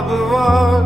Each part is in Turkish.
hesabı var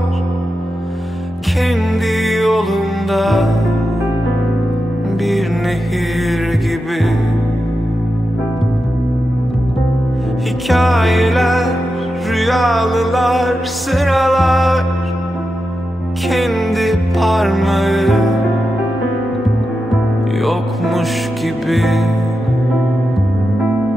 Kendi yolunda. Bir nehir gibi. Hikayeler, rüyalılar, sıralar. Kendi parmağı yokmuş gibi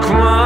coin.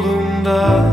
Yolunda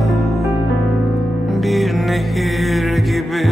bir nehir gibi.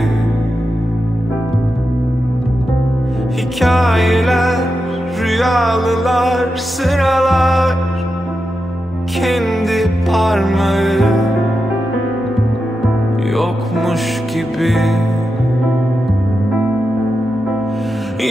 Hikayeler, rüyalılar, sıralar Kendi parmağı yokmuş gibi.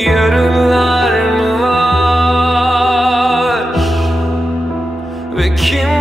Yarınlar mı var? Ve kim